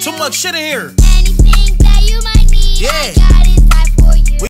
Too much shit in here.